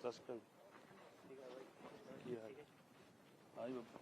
ਦੱਸ ਕਰ ਕੀ ਹਾਲ ਹਾਂ ਜੀ ਬਾਬਾ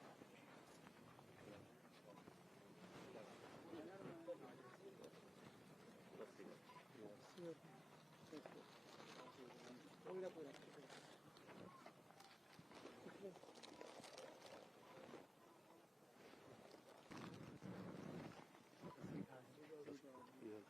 ਕੀ ਹਾਲ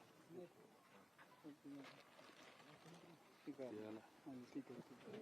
ਠੀਕ ਹੈ ਕੀ ਹਾਲ ਹੈ? ਹਾਂਜੀ ਠੀਕ ਹੈ ਠੀਕ ਹੈ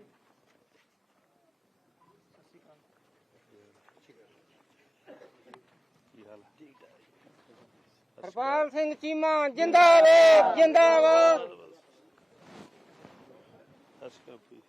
ਕੀ ਹਾਲ ਹੈ? ਹਰਪਾਲ ਸਿੰਘ ਚੀਮਾ ਜਿੰਦਾਬਾਦ ਜਿੰਦਾਬਾਦ ਦੱਸ ਕਰ ਵੀ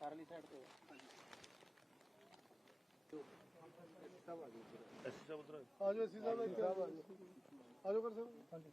ਪਰਲੀ ਸਾਈਡ ਤੋਂ ਐਸੀ ਸਭ ਉਧਰ ਆਜੋ ਅਸੀਂ ਸਾਹਿਬ ਇੱਥੇ ਆਜੋ ਆਜੋ ਕਰ ਸਾਹਿਬ ਹਾਂਜੀ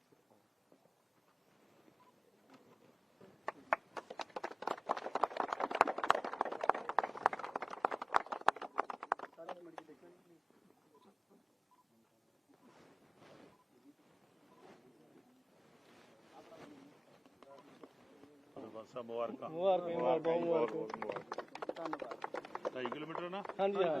ਬਸਾ ਮੁਬਾਰਕਾਂ ਮੁਬਾਰਕਾਂ ਜੀ, ਮੁਬਾਰਕਾਂ, ਬਹੁਤ ਮੁਬਾਰਕਾਂ। ਧੰਨਵਾਦ 2 ਕਿਲੋਮੀਟਰ ਨਾ ਹਾਂਜੀ ਹਾਂ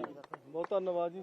ਬਹੁਤ ਧੰਨਵਾਦ ਜੀ।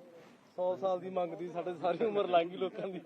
100 ਸਾਲ ਦੀ ਮੰਗਦੀ ਸਾਡੇ ਸਾਰੀ ਉਮਰ ਲੰਘ ਗਈ ਲੋਕਾਂ ਦੀ।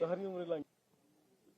ਸਾਰੀ ਉਮਰ ਲੰਘ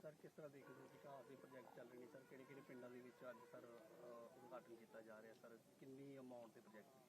ਸਰ ਕਿਸ ਤਰ੍ਹਾਂ ਦੇਖਦੇ ਹੋ ਕਿ ਕਾਹ ਦੇ ਪ੍ਰੋਜੈਕਟ ਚੱਲ ਰਹੇ ਨੇ? ਸਰ ਕਿਹੜੇ ਕਿਹੜੇ ਪਿੰਡਾਂ ਦੇ ਵਿੱਚ ਅੱਜ ਸਰ ਉਦਘਾਟਨ ਕੀਤਾ ਜਾ ਰਿਹਾ? ਸਰ ਕਿੰਨੀ ਅਮਾਉਂਟ ਦੇ ਪ੍ਰੋਜੈਕਟ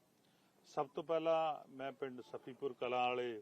ਸਭ ਤੋਂ ਪਹਿਲਾਂ ਮੈਂ ਪਿੰਡ ਸਫੀਪੁਰ ਕਲਾਂ ਵਾਲੇ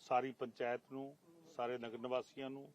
ਸਾਰੀ ਪੰਚਾਇਤ ਨੂੰ ਸਾਰੇ ਨਗਰ ਨਿਵਾਸੀਆਂ ਨੂੰ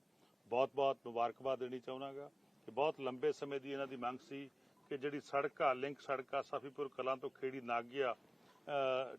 ਬਹੁਤ-ਬਹੁਤ ਮੁਬਾਰਕਬਾਦ ਦੇਣੀ ਚਾਹੁੰਦਾਗਾ ਕਿ ਬਹੁਤ ਲੰਬੇ ਸਮੇਂ ਦੀ ਇਹਨਾਂ ਦੀ ਮੰਗ ਸੀ ਕਿ ਜਿਹੜੀ ਸੜਕ ਆ ਲਿੰਕ ਸੜਕ ਆ ਸਫੀਪੁਰ ਕਲਾਂ ਤੋਂ ਖੇੜੀ ਨਾਗਿਆ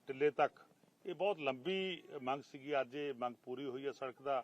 ਟਿੱਲੇ ਤੱਕ। ਇਹ ਬਹੁਤ ਲੰਬੀ ਮੰਗ ਸੀਗੀ। ਅੱਜ ਇਹ ਮੰਗ ਪੂਰੀ ਹੋਈ ਹੈ। ਸੜਕ ਦਾ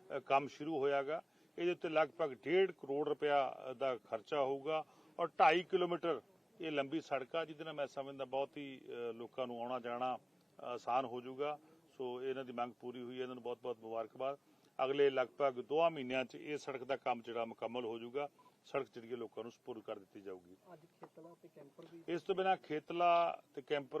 ਕੰਮ ਸ਼ੁਰੂ ਹੋਇਆਗਾ। ਇਹਦੇ ਉੱਤੇ ਲਗਭਗ 1.5 ਕਰੋੜ ਰੁਪਇਆ ਦਾ ਖਰਚਾ ਹੋਊਗਾ ਔਰ 2.5 ਕਿਲੋਮੀਟਰ ਇਹ ਲੰਬੀ ਸੜਕ ਆ, ਜਿਹਦੇ ਨਾਲ ਮੈਂ ਸਮਝਦਾ ਬਹੁਤ ਹੀ ਲੋਕਾਂ ਨੂੰ ਆਉਣਾ ਜਾਣਾ ਆਸਾਨ ਹੋ ਜਾਊਗਾ। ਸੋ ਇਹਨਾਂ ਦੀ ਮੰਗ ਪੂਰੀ ਹੋਈ ਹੈ। ਇਹਨਾਂ ਨੂੰ ਬਹੁਤ-ਬਹੁਤ ਮੁਬਾਰਕਬਾਦ। ਅਗਲੇ ਲਗਭਗ 2 ਮਹੀਨਿਆਂ 'ਚ ਇਹ ਸੜਕ ਦਾ ਕੰਮ ਜਿਹੜਾ ਮੁਕੰਮਲ ਹੋ ਜਾਊਗਾ। ਸੜਕ ਜਿਹੜੀ ਲੋਕਾਂ ਨੂੰ ਸਪੁਰਦ ਕਰ ਦਿੱਤੀ ਜਾਊਗੀ। ਅੱਜ ਖੇਤਲਾ ਤੇ ਕੈਂਪਰ ਵੀ ਇਸ ਤੋਂ ਬਿਨਾ ਖੇਤਲਾ ਤੇ ਕੈਂਪਰ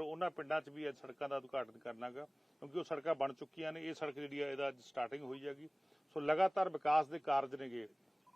ਉਹਨਾਂ ਪਿੰਡਾਂ 'ਚ ਵੀ ਇਹ ਸੜਕਾਂ ਦਾ ਉਦਘਾਟਨ ਕਰਨਾਗਾ ਕਿਉਂਕਿ ਉਹ ਸੜਕਾਂ ਬਣ ਚੁੱਕੀਆਂ ਨੇ ਇਹ ਸੜਕ ਜਿਹੜੀ ਹੈ ਇਹਦਾ ਅੱਜ ਸਟਾਰਟਿੰਗ ਹੋਈ ਹੈਗੀ। ਸੋ ਲਗਾਤਾਰ ਵਿਕਾਸ ਦੇ ਕਾਰਜ ਨੇਗੇ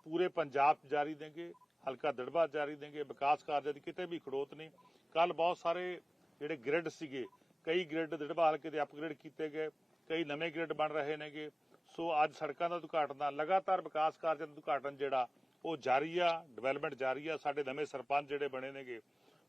ਪੂਰੇ ਪੰਜਾਬ 'ਚ ਜਾਰੀ ਦੇਂਗੇ ਹਲਕਾ ਦੜਬਾ ਜਾਰੀ ਦੇਂਗੇ ਵਿਕਾਸ ਕਾਰਜਾਂ ਦੀ ਕਿਤੇ ਵੀ ਖੜੋਤ ਨਹੀਂ। ਕੱਲ ਬਹੁਤ ਸਾਰੇ ਜਿਹੜੇ ਗ੍ਰਿਡ ਸੀਗੇ ਕਈ ਗ੍ਰਿਡ ਦੜਬਾ ਹਲਕੇ ਦੇ ਅਪਗ੍ਰੇਡ ਕੀਤੇ ਗਏ ਕਈ ਨਵੇਂ ਗ੍ਰਿਡ ਬਣ ਰਹੇ ਨੇਗੇ। ਸੋ ਅੱਜ ਸੜਕਾਂ ਦਾ ਉਦਘਾਟਨ ਦਾ ਲਗਾਤਾਰ ਵਿਕਾਸ ਕਾਰਜਾਂ ਦਾ ਉਦਘਾਟਨ ਜਿਹੜਾ ਉਹ ਜਾਰੀ ਆ ਡਿਵੈਲਪਮੈਂਟ ਜਾਰੀ ਆ ਸਾਡੇ ਨਵੇਂ ਸਰਪੰਚ ਜਿਹੜੇ ਬਣੇ ਨੇਗੇ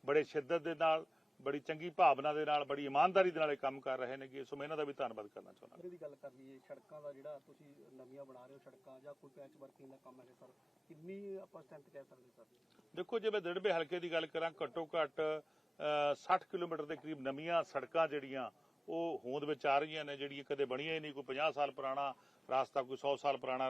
ਬੜੇ ਸ਼ਿੱਦਤ ਦੇ ਨਾਲ ਬੜੀ ਚੰਗੀ ਭਾਵਨਾ ਦੇ ਨਾਲ ਬੜੀ ਇਮਾਨਦਾਰੀ ਦੇ ਨਾਲ ਇਹ ਕੰਮ ਕਰ ਰਹੇ ਨੇਗੇ ਸੋ ਮੈਂ ਇਹਨਾਂ ਦਾ ਵੀ ਧੰਨਵਾਦ ਕਰਨਾ ਚਾਹੁੰਦਾ। ਇਹਦੀ ਗੱਲ ਕਰ ਲਈਏ ਸੜਕਾਂ ਦਾ ਜਿਹੜਾ ਤੁਸੀਂ ਨਵੀਆਂ ਬਣਾ ਰਹੇ ਹੋ ਸੜਕਾਂ ਜਾਂ ਕੋਈ ਪੈਚ ਵਰਕਿੰਗ ਦਾ ਕੰਮ ਹੈ ਸਰ ਕਿੰਨੀ ਆਪਾਂ ਕਹਿ ਸਕਦੇ ਸਰ? ਦੇਖੋ ਜੇ ਮੈਂ ਦੜਬੇ ਹਲਕੇ ਦੀ ਗੱਲ ਕਰਾਂ ਘੱਟੋ ਘੱਟ ਅ, 60 ਕਿਲੋਮੀਟਰ ਦੇ ਕਰੀਬ ਨਵੀਆਂ ਸੜਕਾਂ ਜਿਹੜੀਆਂ ਉਹ ਹੋਂਦ ਵਿੱਚ ਆ ਰਹੀਆਂ ਨੇ ਜਿਹੜੀਆਂ ਕਦੇ ਬਣੀਆਂ ਹੀ ਨਹੀਂ ਕੋਈ 50 ਸਾਲ ਪੁਰਾਣਾ ਰਾਸਤਾ ਕੋਈ 100 ਸਾਲ ਪੁਰਾਣਾ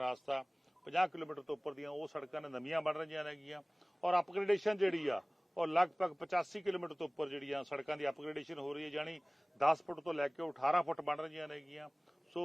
ਰਾਸਤਾ। 50 ਕਿਲੋਮੀਟਰ ਤੋਂ ਉੱਪਰ ਦੀਆਂ ਉਹ ਸੜਕਾਂ ਨੇ ਨਵੀਆਂ ਬਣ ਰਹੀਆਂ ਨੇਗੀਆਂ। ਔਰ ਅਪਗ੍ਰੇਡੇਸ਼ਨ ਜਿਹੜੀ ਆ ਉਹ ਲਗਭਗ 85 ਕਿਲੋਮੀਟਰ ਤੋਂ ਉੱਪਰ ਜਿਹੜੀਆਂ ਸੜਕਾਂ ਦੀ ਅਪਗ੍ਰੇਡੇਸ਼ਨ ਹੋ ਰਹੀ ਹੈ ਜਾਨੀ 10 ਫੁੱਟ ਤੋਂ ਲੈ ਕੇ ਉਹ 18 ਫੁੱਟ ਬਣ ਰਹੀਆਂ ਨੇਗੀਆਂ। ਸੋ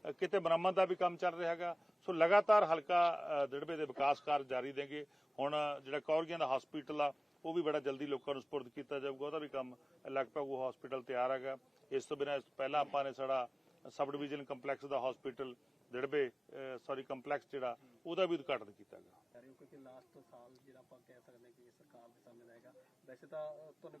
ਕਿਤੇ ਮੁਰੰਮਤ ਦਾ ਵੀ ਕੰਮ ਚੱਲ ਰਿਹਾ ਹੈਗਾ। ਸੋ ਲਗਾਤਾਰ ਹਲਕਾ ਅ, ਦਿੜਬੇ ਦੇ ਵਿਕਾਸ ਕਾਰਜ ਜਾਰੀ ਦੇਂਗੇ ਹੁਣ ਜਿਹੜਾ ਕੌਰਗੀਆਂ ਦਾ ਹਸਪੀਟਲ ਆ ਉਹ ਵੀ ਬੜਾ ਜਲਦੀ ਲੋਕਾਂ ਨੂੰ ਸਪੁਰਦ ਕੀਤਾ ਜਾਊਗਾ। ਉਹਦਾ ਵੀ ਕੰਮ ਲਗਭਗ ਉਹ ਹਸਪੀਟਲ ਤਿਆਰ ਹੈਗਾ। ਇਸ ਤੋਂ ਬਿਨਾਂ ਇਸ ਪਹਿਲਾਂ ਆਪਾਂ ਨੇ ਸਾਡਾ ਸਬ ਡਿਵੀਜ਼ਨ ਕੰਪਲੈਕਸ ਦਾ ਹਸਪੀਟਲ ਦਿੜਬੇ ਸੌਰੀ ਕੰਪਲੈਕਸ ਜਿਹੜਾ ਉਹਦਾ ਵੀ ਉਦਘਾਟਨ ਕੀਤਾ ਗਿਆ। ਕਹਿ ਰਹੇ ਹੋ ਕਿਉਂਕਿ ਲਾਸਟ ਸਾਲ ਜਿਹੜਾ ਆਪਾਂ ਕਹਿ ਸਕਦੇ ਹਾਂ ਕਿ ਇਹ ਸਰਕਾਰ ਦੇ ਸਮੇਂ ਦਾ ਹੈਗਾ ਵੈਸੇ ਤਾਂ ਅਹ, ਤੁਹਾਨੂੰ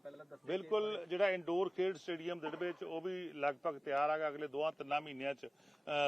ਪਹਿਲਾਂ ਦੱਸਿਆ ਕਿ- ਬਿਲਕੁਲ ਜਿਹੜਾ ਇੰਡੋਰ ਖੇਡ ਸਟੇਡੀਅਮ ਦਿੜਬੇ ਚ ਉਹ ਵੀ ਲਗਭਗ ਤਿਆਰ ਹੈਗਾ ਅਗਲੇ ਦੋਹਾਂ ਤਿੰਨਾਂ ਮਹੀਨਿਆਂ ਚ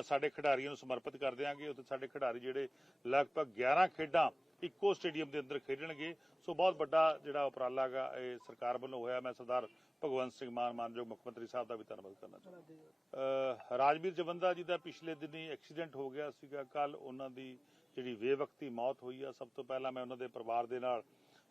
ਸਾਡੇ ਖਿਡਾਰੀਆਂ ਨੂੰ ਸਮਰਪਿਤ ਕਰ ਦਿਆਂਗੇ। ਉੱਥੇ ਸਾਡੇ ਖਿਡਾਰੀ ਜਿਹੜੇ ਲਗਭਗ 11 ਖੇਡਾਂ ਇੱਕੋ ਸਟੇਡੀਅਮ ਦੇ ਅੰਦਰ ਖੇਡਣਗੇ। ਸੋ ਬਹੁਤ ਵੱਡਾ ਜਿਹੜਾ ਉਪਰਾਲਾ ਹੈਗਾ, ਇਹ ਸਰਕਾਰ ਵੱਲੋਂ ਹੋਇਆ। ਮੈਂ ਸਰਦਾਰ ਭਗਵੰਤ ਸਿੰਘ ਮਾਨ, ਮਾਨਯੋਗ ਮੁੱਖ ਮੰਤਰੀ ਸਾਹਿਬ ਦਾ ਵੀ ਧੰਨਵਾਦ ਕਰਨਾ ਚਾਹੁੰਦਾ। ਰਾਜਵੀਰ ਜਵੰਦਾ ਜੀ ਦਾ ਪਿਛਲੇ ਦਿਨੀ ਐਕਸੀਡੈਂਟ ਹੋ ਗਿਆ ਸੀਗਾ। ਕੱਲ ਉਹਨਾਂ ਦੀ ਜਿਹੜੀ ਬੇਵਕਤੀ ਮੌਤ ਹੋਈ ਆ। ਸਭ ਤੋਂ ਪਹਿਲਾਂ ਮੈਂ ਉਹਨਾਂ ਦੇ ਪਰਿਵਾਰ ਦੇ ਨਾਲ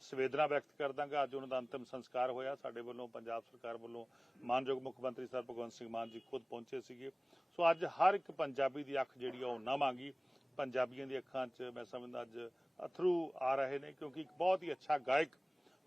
ਸੰਵੇਦਨਾ ਵਿਅਕਤ ਕਰਦਾਂਗਾ। ਅੱਜ ਉਹਨਾਂ ਦਾ ਅੰਤਿਮ ਸੰਸਕਾਰ ਹੋਇਆ। ਸਾਡੇ ਵੱਲੋਂ ਪੰਜਾਬ ਸਰਕਾਰ ਵੱਲੋਂ ਮਾਨਯੋਗ ਮੁੱਖ ਮੰਤਰੀ ਸਰ ਭਗਵੰਤ ਸਿੰਘ ਮਾਨ ਜੀ ਖੁਦ ਪਹੁੰਚੇ ਸੀਗੇ। ਸੋ ਅੱਜ ਹਰ ਇੱਕ ਪੰਜਾਬੀ ਦੀ ਅੱਖ ਜਿਹੜੀ ਆ ਉਹ ਨਾ ਨਵਾਂਗੀ ਪੰਜਾਬੀਆਂ ਦੀ ਅੱਖਾਂ 'ਚ ਮੈਂ ਸਮਝਦਾ ਅੱਜ ਅਥਰੂ ਆ ਰਹੇ ਨੇ, ਕਿਉਂਕਿ ਇੱਕ ਬਹੁਤ ਹੀ ਅੱਛਾ ਗਾਇਕ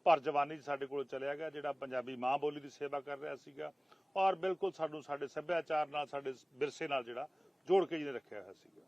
ਭਰ ਜਵਾਨੀ 'ਚ ਸਾਡੇ ਕੋਲ ਚਲਿਆ ਗਿਆ, ਜਿਹੜਾ ਪੰਜਾਬੀ ਮਾਂ ਬੋਲੀ ਦੀ ਸੇਵਾ ਕਰ ਰਿਹਾ ਸੀਗਾ ਔਰ ਬਿਲਕੁਲ ਸਾਨੂੰ ਸਾਡੇ ਸੱਭਿਆਚਾਰ ਨਾਲ, ਸਾਡੇ ਵਿਰਸੇ ਨਾਲ ਜਿਹੜਾ ਜੋੜ ਕੇ ਜਿਹਨੇ ਰੱਖਿਆ ਹੋਇਆ ਸੀਗਾ।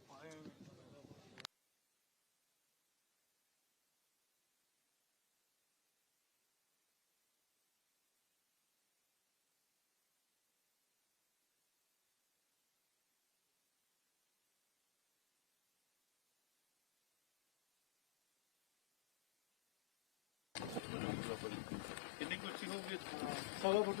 ਸਵਾ ਫੁੱਟ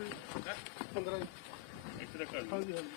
15 ਇੱਥੇ ਤੱਕ ਕਰ ਹਾਂਜੀ ਹਾਂਜੀ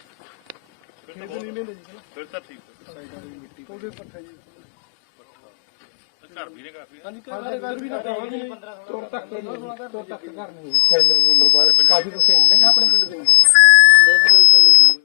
ਫਿਰ ਖੇਤ ਤਾਂ ਨਹੀਂ ਬਹੁਤ- ਲੈਂਦੇ ਜੀ ਫਿਰ ਤਾਂ ਠੀਕ ਹੈ। ਸਾਈਡਾਂ ਦੀ ਮਿੱਟੀ ਉਹਦੇ ਪੱਠੇ ਜੀ ਘਰ ਵੀ ਨੇ ਕਾਫੀ ਹਾਂਜੀ ਘਰ ਘਰ ਵੀ ਨਾ ਕਰਾਂਗੇ ਤੋਰ ਤੱਕ ਤੋਰ ਤੱਕ ਘਰ ਨਹੀਂ ਖੇਲਰ ਖੂਲਰ ਬਾਹਰ ਕਾਫੀ ਕੁਛ ਹੈ ਨਹੀਂ ਆਪਣੇ ਪਿੰਡ ਦੇ ਵਿੱਚ ਬਹੁਤ ਬੜੀ ਗੱਲ ਹੈ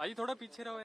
ਭਾਈ ਥੋੜਾ ਪਿੱਛੇ ਰਹੋ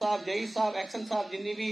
ਸਾਹਿਬ ਜਈ ਸਾਹਿਬ ਐਕਸ਼ਨ ਸਾਹਿਬ ਜਿੰਨੀ ਵੀ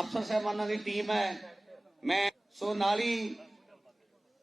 ਅਫਸਰ ਸਾਹਿਬਾਨਾਂ ਦੀ ਟੀਮ ਹੈ ਮੈਂ ਸੋ ਨਾਲ ਹੀ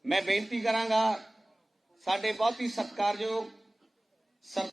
ਮੈਂ ਬੇਨਤੀ ਕਰਾਂਗਾ, ਸਾਡੇ ਬਹੁਤ ਹੀ ਸਤਿਕਾਰਯੋਗ ਸਰ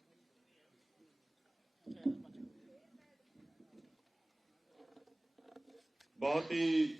ਬਹੁਤ ਹੀ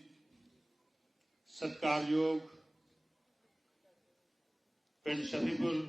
ਸਤਿਕਾਰਯੋਗ ਪਿੰਡ ਸ਼ਫੀਪੁਰ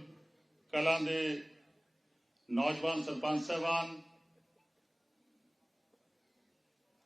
ਕਲਾਂ ਦੇ ਨੌਜਵਾਨ ਸਰਪੰਚ ਸਾਹਿਬਾਨ,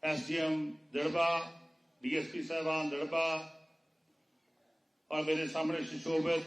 ਐਸਡੀਐਮ ਦੜਬਾ ਡੀਐਸਪੀ ਸਾਹਿਬਾਨ ਦੜਬਾ ਔਰ ਮੇਰੇ ਸਾਹਮਣੇ ਸੁਸ਼ੋਭਿਤ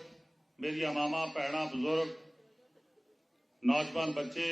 ਮੇਰੀਆਂ ਮਾਮਾ ਭੈਣਾਂ ਬਜ਼ੁਰਗ ਨੌਜਵਾਨ ਬੱਚੇ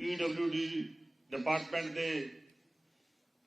ਪੀਡਬਲਯੂਡੀ ਡਿਪਾਰਟਮੈਂਟ ਦੇ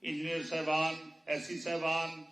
ਇੰਜੀਨੀਅਰ ਸਾਹਿਬਾਨ ਐਸਸੀ ਸਾਹਿਬਾਨ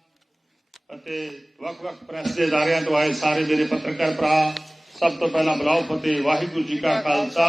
ਅਤੇ ਵੱਖ-ਵੱਖ ਪ੍ਰੈਸ ਦੇ ਅਦਾਰਿਆਂ ਤੋਂ ਆਏ ਸਾਰੇ ਮੇਰੇ ਪੱਤਰਕਾਰ ਭਰਾ ਸਭ ਤੋਂ ਪਹਿਲਾਂ ਬੁਲਾਓ ਫਤਿਹ ਵਾਹਿਗੁਰੂ ਜੀ ਕਾ ਖਾਲਸਾ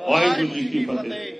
ਵਾਹਿਗੁਰੂ ਜੀ ਕੀ ਫਤਿਹ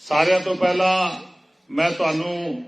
ਸਾਰਿਆਂ ਤੋਂ ਪਹਿਲਾਂ ਮੈਂ ਤੁਹਾਨੂੰ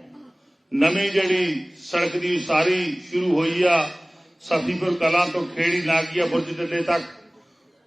ਨਵੀਂ ਜਿਹੜੀ ਸੜਕ ਦੀ ਉਸਾਰੀ ਸ਼ੁਰੂ ਹੋਈ ਆ ਸਫੀਪੁਰ ਕਲਾਂ ਤੋਂ ਖੇੜੀ ਨਾਗੀਆ ਬੁਰਜ ਡੱਡੇ ਤੱਕ,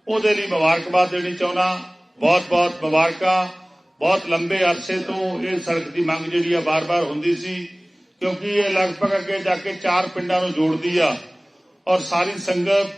ਉਹਦੇ ਲਈ ਮੁਬਾਰਕਬਾਦ ਦੇਣੀ ਚਾਹੁੰਦਾ। ਬਹੁਤ ਬਹੁਤ ਮੁਬਾਰਕਾਂ। ਬਹੁਤ ਲੰਬੇ ਅਰਸੇ ਤੋਂ ਇਹ ਸੜਕ ਦੀ ਮੰਗ ਜਿਹੜੀ ਆ ਬਾਰ-ਬਾਰ ਹੁੰਦੀ ਸੀ, ਕਿਉਂਕਿ ਇਹ ਲਗਭਗ ਅੱਗੇ ਜਾ ਕੇ ਚਾਰ ਪਿੰਡਾਂ ਨੂੰ ਜੋੜਦੀ ਆ। ਔਰ ਸਾਰੀ ਸੰਗਤ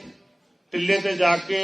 ਟਿੱਲੇ ਤੇ ਜਾ ਕੇ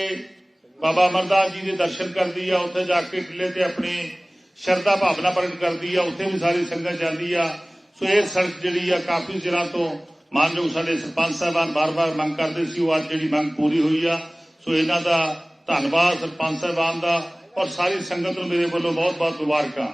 ਬਾਬਾ ਅਮਰਦਾਸ ਜੀ ਦੇ ਦਰਸ਼ਨ ਕਰਦੀ ਆ, ਉੱਥੇ ਜਾ ਕੇ ਟਿੱਲੇ ਤੇ ਆਪਣੀ ਸ਼ਰਧਾ ਭਾਵਨਾ ਪ੍ਰਗਟ ਕਰਦੀ ਆ, ਉੱਥੇ ਵੀ ਸਾਰੀ ਸੰਗਤ ਜਾਂਦੀ ਆ। ਸੋ ਇਹ ਸੜਕ ਜਿਹੜੀ ਆ ਕਾਫੀ ਚਿਰਾਂ ਤੋਂ ਮਾਨਯੋਗ ਸਾਡੇ ਸਰਪੰਚ ਸਾਹਿਬਾਨ ਬਾਰ-ਬਾਰ ਮੰਗ ਕਰਦੇ ਸੀ, ਉਹ ਅੱਜ ਜਿਹੜੀ ਮੰਗ ਪੂਰੀ ਹੋਈ ਆ। ਸੋ ਇਹਨਾਂ ਦਾ ਧੰਨਵਾਦ ਸਰਪੰਚ ਸਾਹਿਬਾਨ ਦਾ ਔਰ ਸਾਰੀ ਸੰਗਤ ਨੂੰ ਮੇਰੇ ਵੱਲੋਂ ਬਹੁਤ-ਬਹੁਤ ਮੁਬਾਰਕਾਂ।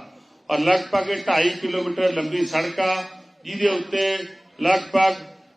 ਔਰ ਲਗਭਗ 2.5 ਕਿਲੋਮੀਟਰ ਲੰਬੀ ਸੜਕ ਆ, ਜਿਹਦੇ ਉੱਤੇ ਲਗਭਗ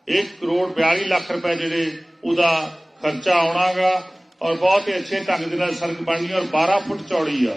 1 ਕਰੋੜ 42 ਲੱਖ ਰੁਪਏ ਜਿਹੜੇ ਉਹਦਾ ਖਰਚਾ ਆਉਣਾਗਾ ਔਰ ਬਹੁਤ ਹੀ ਅੱਛੇ ਢੰਗ ਦੇ ਨਾਲ ਸੜਕ ਬਣਨੀ ਔਰ 12 ਫੁੱਟ ਚੌੜੀ ਆ।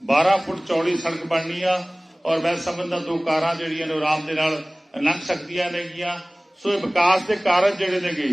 12 ਫੁੱਟ ਚੌੜੀ ਸੜਕ ਬਣਨੀ ਆ। ਔਰ ਮੈਂ ਸਮਝਦਾ ਦੋ ਕਾਰਾਂ ਜਿਹੜੀਆਂ ਨੇ ਆਰਾਮ ਦੇ ਨਾਲ ਲੰਘ ਸਕਦੀਆਂ ਨੇਗੀਆਂ। ਸੋ ਇਹ ਵਿਕਾਸ ਦੇ ਕਾਰਨ ਜਿਹੜੇ ਨੇਗੇ,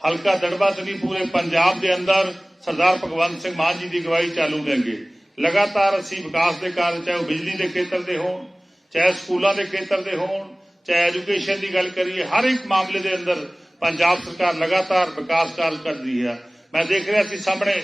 ਹਲਕਾ ਦੜਬਾ ਤੋਂ ਨਹੀਂ, ਪੂਰੇ ਪੰਜਾਬ ਦੇ ਅੰਦਰ ਸਰਦਾਰ ਭਗਵੰਤ ਸਿੰਘ ਮਾਨ ਜੀ ਦੀ ਅਗਵਾਈ ਚਾਲੂ ਨੇਗੇ। ਲਗਾਤਾਰ ਅਸੀਂ ਵਿਕਾਸ ਦੇ ਕਾਰਨ ਚਾਹੇ ਉਹ ਬਿਜਲੀ ਦੇ ਖੇਤਰ ਦੇ ਹੋਣ, ਚਾਹੇ ਸਕੂਲਾਂ ਦੇ ਖੇਤਰ ਦੇ ਹੋਣ, ਚਾਹੇ ਐਜੂਕੇਸ਼ਨ ਦੀ ਗੱਲ ਕਰੀਏ, ਹਰ ਇੱਕ ਮਾਮਲੇ ਦੇ ਅੰਦਰ ਪੰਜਾਬ ਸਰਕਾਰ ਲਗਾਤਾਰ ਵਿਕਾਸ ਕਾਰਜ ਕਰਦੀ ਹੈ। ਮੈਂ ਦੇਖ ਰਿਹਾ ਸੀ ਸਾਹਮਣੇ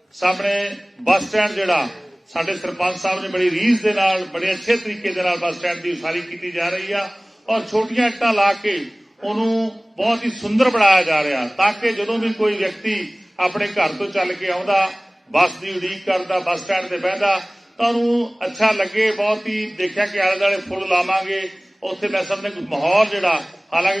ਸਾਹਮਣੇ ਬੱਸ ਸਟੈਂਡ ਜਿਹੜਾ ਸਾਡੇ ਸਰਪੰਚ ਸਾਹਿਬ ਨੇ ਬੜੀ ਰੀਸ ਦੇ ਨਾਲ, ਬੜੇ ਅੱਛੇ ਤਰੀਕੇ ਦੇ ਨਾਲ ਬੱਸ ਸਟੈਂਡ ਦੀ ਉਸਾਰੀ ਕੀਤੀ ਜਾ ਰਹੀ ਆ ਔਰ ਛੋਟੀਆਂ ਇੱਟਾਂ ਲਾ ਕੇ ਉਹਨੂੰ ਬਹੁਤ ਹੀ ਸੁੰਦਰ ਬਣਾਇਆ ਜਾ ਰਿਹਾ ਤਾਂ ਕਿ ਜਦੋਂ ਵੀ ਕੋਈ ਵਿਅਕਤੀ ਆਪਣੇ ਘਰ ਤੋਂ ਚੱਲ ਕੇ ਆਉਂਦਾ, ਬੱਸ ਦੀ ਉਡੀਕ ਕਰਦਾ, ਬੱਸ ਸਟੈਂਡ ਤੇ ਬਹਿੰਦਾ, ਤਾਂ ਉਹਨੂੰ ਅੱਛਾ ਲੱਗੇ, ਬਹੁਤ ਹੀ ਦੇਖਿਆ ਕਿ ਆਲੇ ਦੁਆਲੇ ਫੁੱਲ ਲਾਵਾਂਗੇ। ਉੱਥੇ ਮੈਂ ਸਮਝਦਾ ਕਿ ਮਾਹੌਲ ਜਿਹੜਾ, ਹਾਲਾਂਕਿ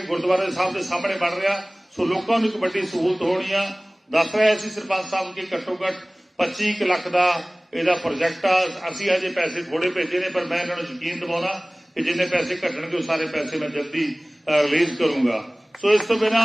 ਗੁਰਦੁਆਰੇ ਸਾਹਿਬ ਦੇ ਸਾਹਮਣੇ ਬਣ ਰਿਹਾ, ਸੋ ਲੋਕਾਂ ਨੂੰ ਇੱਕ ਵੱਡੀ ਸਹੂਲਤ ਹੋਣੀ ਆ। ਦੱਸ ਰਿਹਾ ਸੀ ਸਰਪੰਚ ਸਾਹਿਬ ਕਿ ਘੱਟੋ ਘੱਟ 25 ਲੱਖ ਦਾ ਇਹਦਾ ਪ੍ਰੋਜੈਕਟ ਆ, ਅਸੀਂ ਅਜੇ ਪੈਸੇ ਥੋੜੇ ਭੇਜੇ ਨੇ, ਪਰ ਮੈਂ ਇਹਨਾਂ ਨੂੰ ਯਕੀਨ ਦਿਵਾਉਣਾ ਕਿ ਜਿੰਨੇ ਪੈਸੇ ਘਟਣਗੇ, ਉਹ ਸਾਰੇ ਪੈਸੇ ਮੈਂ ਜਲਦੀ ਰਿਲੀਜ਼ ਕਰੂੰਗਾ। ਸੋ ਇਸ ਤੋਂ ਬਿਨਾ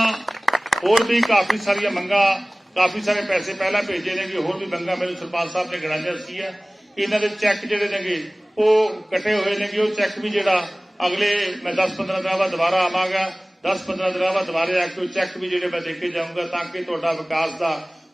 ਹੋਰ ਵੀ ਕਾਫੀ ਸਾਰੀਆਂ ਮੰਗਾਂ, ਕਾਫੀ ਸਾਰੇ ਪੈਸੇ ਪਹਿਲਾਂ ਭੇਜੇ ਨੇਗੇ ਹੋਰ ਵੀ ਮੰਗਾਂ ਮੈਨੂੰ ਸਰਪੰਚ ਸਾਹਿਬ ਨੇ ਗਣਾਈਆਂ ਸੀ, ਹੈ। ਇਹਨਾਂ ਦੇ ਚੈੱਕ ਜਿਹੜੇ ਨੇਗੇ, ਉਹ ਇਕੱਠੇ ਹੋਏ ਨੇਗੇ, ਉਹ ਚੈੱਕ ਵੀ ਜਿਹੜਾ ਅਗਲੇ, ਮੈਂ 10-15 ਦਿਨਾਂ ਬਾਅਦ ਦੁਬਾਰਾ ਆਵਾਂਗਾ 10-15 ਦਿਨਾਂ ਬਾਅਦ ਦੁਬਾਰਾ ਆ ਕੇ ਉਹ ਚੈੱਕ ਵੀ ਜਿਹੜੇ ਮੈਂ ਦੇ ਕੇ ਜਾਊਂਗਾ, ਤਾਂ ਕਿ ਤੁਹਾਡਾ ਵਿਕਾਸ ਦਾ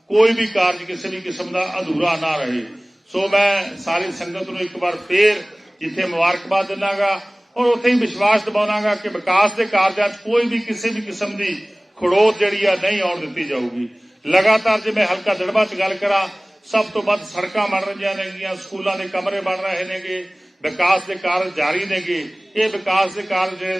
ਕੋਈ ਵੀ ਕਾਰਜ ਕਿਸੇ ਵੀ ਕਿਸਮ ਦਾ ਅਧੂਰਾ ਨਾ ਰਹੇ। ਸੋ ਮੈਂ ਸਾਰੀ ਸੰਗਤ ਨੂੰ ਇੱਕ ਵਾਰ ਫੇਰ ਜਿੱਥੇ ਮੁਬਾਰਕਬਾਦ ਦਿੰਦਾਗਾ ਔਰ ਉੱਥੇ ਹੀ ਵਿਸ਼ਵਾਸ ਦਿਵਾਉਣਾਗਾ ਕਿ ਵਿਕਾਸ ਦੇ ਕਾਰਜਾਂ 'ਚ ਕੋਈ ਵੀ ਕਿਸੇ ਵੀ ਕਿਸਮ ਦੀ ਖੜੋਤ ਜਿਹੜੀ ਆ ਨਹੀਂ ਆਉਣ ਦਿੱਤੀ ਜਾਊਗੀ। ਲਗਾਤਾਰ ਜੇ ਮੈਂ ਹਲਕਾ ਦੜਬਾ 'ਚ ਗੱਲ ਕਰਾਂ, ਸਭ ਤੋਂ ਵੱਧ ਸੜਕਾਂ ਬਣ ਰਹੀਆਂ ਨੇਗੀਆਂ, ਸਕੂਲਾਂ ਦੇ ਕਮਰੇ ਬਣ ਰਹੇ ਨੇਗੇ, ਵਿਕਾਸ ਦੇ ਕਾਰਜ ਜਾਰੀ ਨੇਗੇ, ਇਹ ਵਿਕਾਸ ਦੇ ਕਾਰਜ ਜਿਹੜੇ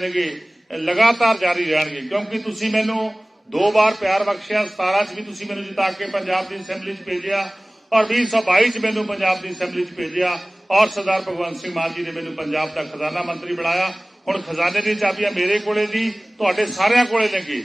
ਨੇਗੇ ਲਗਾਤਾਰ ਜਾਰੀ ਰਹਿਣਗੇ। ਕਿਉਂਕਿ ਤੁਸੀਂ ਮੈਨੂੰ ਦੋ ਵਾਰ ਪਿਆਰ ਬਖਸ਼ਿਆ 17 ਚ ਵੀ ਤੁਸੀਂ ਮੈਨੂੰ ਜਿਤਾ ਕੇ ਪੰਜਾਬ ਦੀ ਅਸੈਂਬਲੀ ਚ ਭੇਜਿਆ ਔਰ 2022 ਚ ਮੈਨੂੰ ਪੰਜਾਬ ਦੀ ਅਸੈਂਬਲੀ ਚ ਭੇਜਿਆ ਔਰ ਸਰਦਾਰ ਭਗਵੰਤ ਸਿੰਘ ਮਾਨ ਜੀ ਨੇ ਮੈਨੂੰ ਪੰਜਾਬ ਦਾ ਖਜ਼ਾਨਾ ਮੰਤਰੀ ਬਣਾਇਆ। ਹੁਣ ਖਜ਼ਾਨੇ ਦੀ ਚਾਬੀਆਂ ਮੇਰੇ ਕੋਲੇ ਜੀ ਤੁਹਾਡੇ ਸਾਰਿਆਂ ਕੋਲੇ ਲੱਗੀ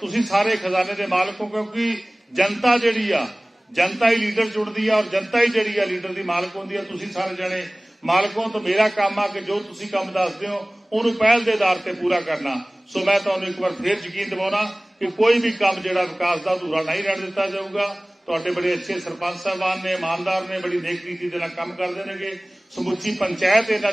ਤੁਸੀਂ ਸਾਰੇ ਖਜ਼ਾਨੇ ਦੇ ਮਾਲਕ ਹੋ ਕਿਉਂਕਿ ਜਨਤਾ ਜਿਹੜੀ ਆ, ਜਨਤਾ ਹੀ ਲੀਡਰ ਚੁਣਦੀ ਆ ਔਰ ਜਨਤਾ ਹੀ ਜਿਹੜੀ ਆ ਲੀਡਰ ਦੀ ਮਾਲਕ ਹੁੰਦੀ ਆ, ਤੁਸੀਂ ਸਾਰੇ ਜਣੇ ਮਾਲਕੋਂ ਤੋਂ ਮੇਰਾ ਕੰਮ ਆ ਕਿ ਜੋ ਤੁਸੀਂ ਕੰਮ ਦੱਸਦੇ ਹੋ, ਉਹਨੂੰ ਪਹਿਲ ਦੇ ਆਧਾਰ ਤੇ ਪੂਰਾ ਕਰਨਾ। ਸੋ ਮੈਂ ਤੁਹਾਨੂੰ ਇੱਕ ਵਾਰ ਫੇਰ ਯਕੀਨ ਦਿਵਾਉਣਾ ਕਿ ਕੋਈ ਵੀ ਕੰਮ ਜਿਹੜਾ ਵਿਕਾਸ ਦਾ ਅਧੂਰਾ ਨਹੀਂ ਰਹਿਣ ਦਿੱਤਾ ਜਾਊਗਾ। ਤੁਹਾਡੇ ਬੜੇ ਅੱਛੇ ਸਰਪੰਚ ਸਾਹਿਬਾਨ ਨੇ, ਇਮਾਨਦਾਰ ਨੇ, ਬੜੀ ਨੇਕ ਨੀਤੀ ਦੇ ਨਾਲ ਕੰਮ ਕਰਦੇ ਨੇਗੇ ਸਮੁੱਚੀ ਪੰਚਾਇਤ ਇਹਨਾਂ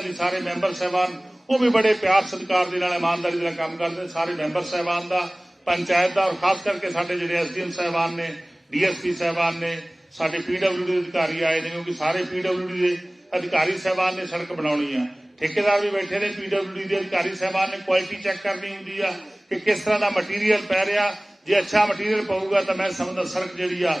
ਦੀ, ਸਾਰੇ ਮੈਂਬਰ ਸਾਹਿਬਾਨ, ਉਹ ਵੀ ਬੜੇ ਪਿਆਰ ਸਤਿਕਾਰ ਦੇ ਨਾਲ, ਇਮਾਨਦਾਰੀ ਦੇ ਨਾਲ ਕੰਮ ਕਰਦੇ ਨੇ। ਸਾਰੇ ਮੈਂਬਰ ਸਾਹਿਬਾਨ ਦਾ, ਪੰਚਾਇਤ ਦਾ, ਔਰ ਖਾਸ ਕਰਕੇ ਸਾਡੇ ਜਿਹੜੇ ਐਸਡੀਐਮ ਸਾਹਿਬਾਨ ਨੇ, ਡੀਐਸਪੀ ਸਾਹਿਬਾਨ ਨੇ, ਸਾਡੇ ਪੀਡਬਲਯੂਡੀ ਅਧਿਕਾਰੀ ਆਏ ਨੇ, ਕਿਉਂਕਿ ਸਾਰੇ ਪੀਡਬਲਯੂਡੀ ਦੇ ਅਧਿਕਾਰੀ ਸਾਹਿਬਾਨ ਨੇ ਸੜਕ ਬਣਾਉਣੀ ਆ ਠੇਕੇਦਾਰ ਵੀ ਬੈਠੇ ਨੇ, ਪੀਡਬਲਯੂਡੀ ਦੇ ਅਧਿਕਾਰੀ ਸਾਹਿਬਾਨ ਨੇ ਕੁਆਲਿਟੀ ਚੈੱਕ ਕਰਨੀ ਹੁੰਦੀ ਆ ਕਿ ਕਿਸ ਤਰ੍ਹਾਂ ਦਾ ਮਟੀਰੀਅਲ ਪੈ ਰਿਹਾ ਜੇ ਅੱਛਾ ਮਟੀਰੀਅਲ ਪਊਗਾ ਤਾਂ ਮੈਂ ਸਮਝਦਾ ਸੜਕ ਜਿਹੜੀ ਆ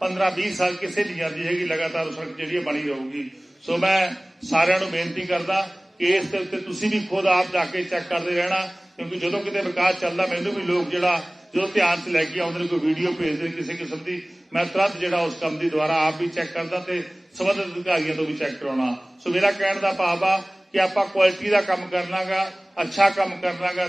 15 20 ਸਾਲ ਕਿਸੇ ਨਹੀਂ ਜਾਂਦੀ ਹੈਗੀ, ਲਗਾਤਾਰ ਸੜਕ ਜਿਹੜੀ ਬਣੀ ਰਹੂਗੀ। ਸੋ ਮੈਂ ਸਾਰਿਆਂ ਨੂੰ ਬੇਨਤੀ ਕਰਦਾ ਕਿ ਇਸ ਦੇ ਉੱਤੇ ਤੁਸੀਂ ਵੀ ਖੁਦ ਆਪ ਜਾ ਕੇ ਚੈੱਕ ਕਰਦੇ ਰਹਿਣਾ, ਕਿਉਂਕਿ ਜਦੋਂ ਕਿਤੇ ਵਿਕਾਸ ਚੱਲਦਾ, ਮੈਨੂੰ ਵੀ ਲੋਕ ਜਿਹੜਾ ਜਦੋਂ ਧਿਆਨ 'ਚ ਲੈ ਕੇ ਆਉਂਦੇ ਨੇ, ਕੋਈ ਵੀਡੀਓ ਭੇਜਦੇ ਨੇ ਕਿਸੇ ਕਿਸਮ ਦੀ, ਮੈਂ ਤੁਰੰਤ ਜਿਹੜਾ ਉਸ ਕੰਮ ਦੀ ਦੁਆਰਾ ਆਪ ਵੀ ਚੈੱਕ ਕਰਦਾ ਤੇ ਸਬੰਧਤ ਅਧਿਕਾਰੀਆਂ ਤੋਂ ਵੀ ਚੈੱਕ ਕਰਾਉਣਾ। ਸੋ ਮੇਰਾ ਕਹਿਣ ਦਾ ਭਾਵ ਆ ਕਿ ਆਪਾਂ ਕੁਆਲਿਟੀ ਦਾ ਕੰਮ ਕਰਨਾਗਾ, ਅੱਛਾ ਕੰਮ ਕਰਨਾਗਾ,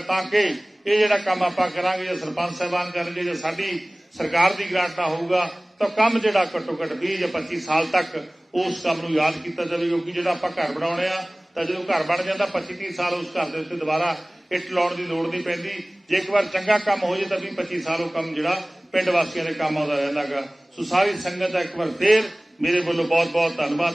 ਤਾਂ ਕਿ ਇਹ ਜਿਹੜਾ ਕੰਮ ਆਪਾਂ ਕਰਾਂਗੇ, ਜਾਂ ਸਰਪੰਚ ਸਾਹਿਬਾਨ ਕਰਨਗੇ, ਜਾਂ ਸਾਡੀ ਸਰਕਾਰ ਦੀ ਗ੍ਰਾਂਟ ਨਾ ਹੋਊਗਾ, ਤਾਂ ਕੰਮ ਜਿਹੜਾ ਘੱਟੋ ਘੱਟ 20 ਜਾਂ 25 ਸਾਲ ਤੱਕ ਉਸ ਕੰਮ ਨੂੰ ਯਾਦ ਕੀਤਾ ਜਾਵੇ, ਕਿਉਂਕਿ ਜਿਹੜਾ ਆਪਾਂ ਘਰ ਬਣਾਉਣੇ ਆ, ਤਾਂ ਜਦੋਂ ਘਰ ਬਣ ਜਾਂਦਾ 25 30 ਸਾਲ ਉਸ ਘਰ ਦੇ ਉੱਤੇ ਦੁਬਾਰਾ ਇੱਟ ਲਾਉਣ ਦੀ ਲੋੜ ਨਹੀਂ ਪੈਂਦੀ। ਜੇ ਇੱਕ ਵਾਰ ਚੰਗਾ ਕੰਮ ਹੋ ਜੇ ਤਾਂ 20 25 ਸਾਲ ਉਹ ਕੰਮ ਜਿਹੜਾ ਪਿੰਡ ਵਾਸੀਆਂ ਦੇ ਕੰਮ ਆਉਂਦਾ ਰਹਿੰਦਾਗਾ ਸੋ ਸਾਰੀ ਸੰਗਤ ਦਾ ਇੱਕ ਵਾਰ ਫੇਰ ਮੇਰੇ ਵੱਲੋਂ ਬਹੁਤ ਬਹੁਤ ਧੰਨਵਾਦ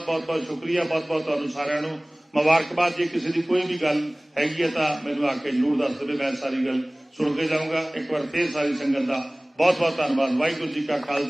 ਬਹੁਤ ਬਹੁਤ ਸ਼ੁਕਰੀਆ ਬਹੁਤ ਬਹੁਤ ਤੁਹਾਨੂੰ ਸਾਰਿਆਂ ਨੂੰ। ਮੁਬਾਰਕਬਾਦ ਜੇ ਕਿਸੇ ਦੀ ਕੋਈ ਵੀ ਗੱਲ ਹੈਗੀ ਹੈ ਤਾਂ ਮੈਨੂੰ ਆ ਕੇ ਜਰੂਰ ਦੱਸ ਦੇਵੇ, ਮੈਂ ਸਾਰੀ ਗੱਲ ਸੁਣ ਕੇ ਜਾਊਂਗਾ। ਇੱਕ ਵਾਰ ਫੇਰ ਸਾਰੀ ਸੰਗਤ ਦਾ ਬਹੁਤ ਬਹੁਤ ਧੰਨਵਾਦ। ਵਾਹਿਗੁਰੂ ਜੀ ਕਾ ਖਾਲਸਾ।